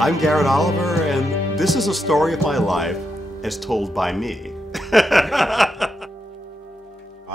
I'm Garrett Oliver, and this is a story of my life as told by me. I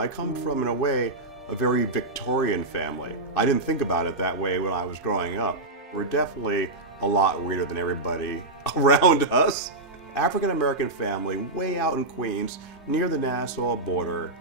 come from, in a way, a very Victorian family. I didn't think about it that way when I was growing up. We're definitely a lot weirder than everybody around us. African American family, way out in Queens, near the Nassau border,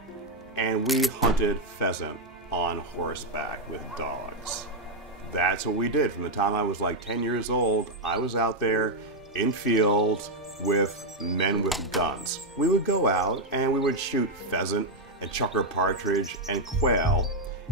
and we hunted pheasant on horseback with dogs that's what we did. From the time I was like 10 years old, I was out there in fields with men with guns. We would go out and we would shoot pheasant and chukar partridge and quail.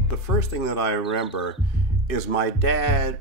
The first thing that I remember is my dad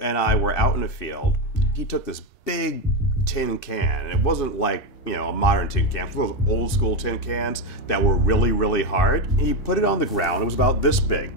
and I were out in the field. He took this big tin can, and it wasn't like, you know, a modern tin can, it was those old school tin cans that were really, really hard. He put it on the ground, it was about this big.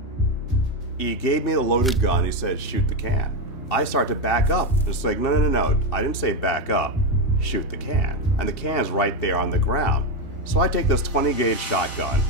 He gave me a loaded gun. He said, shoot the can. I start to back up. It's like, no, no, no, no. I didn't say back up. Shoot the can. And the can's right there on the ground. So I take this 20 gauge shotgun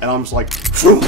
and I'm just like, Phoom!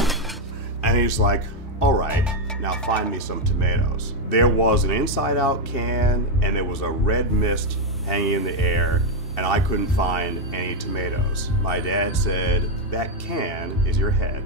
and he's like, all right, now find me some tomatoes. There was an inside out can and there was a red mist hanging in the air and I couldn't find any tomatoes. My dad said, that can is your head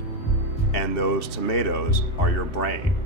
and those tomatoes are your brain.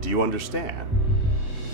Do you understand?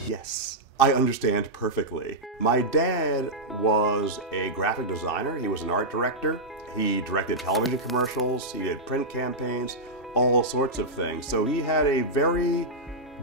Yes, I understand perfectly. My dad was a graphic designer, he was an art director, he directed television commercials, he did print campaigns, all sorts of things. So he had a very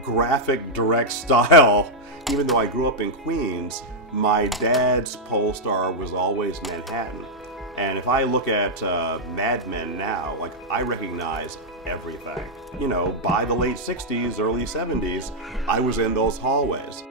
graphic, direct style. Even though I grew up in Queens, my dad's pole star was always Manhattan. And if I look at uh, Mad Men now, like I recognize everything. You know, by the late 60s, early 70s, I was in those hallways.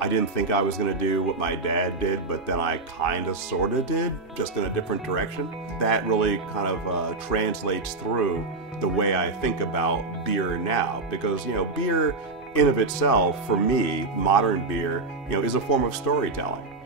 I didn't think I was going to do what my dad did, but then I kind of sort of did, just in a different direction. That really kind of uh, translates through the way I think about beer now, because, you know, beer in of itself, for me, modern beer, you know, is a form of storytelling.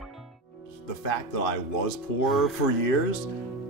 The fact that I was poor for years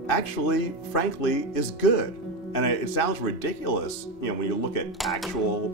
actually, frankly, is good. And it sounds ridiculous, you know, when you look at actual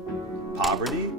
poverty,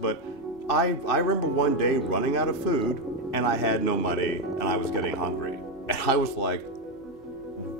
but I, I remember one day running out of food and I had no money and I was getting hungry. And I was like,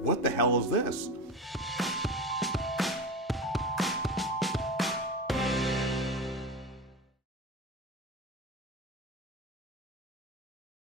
what the hell is this?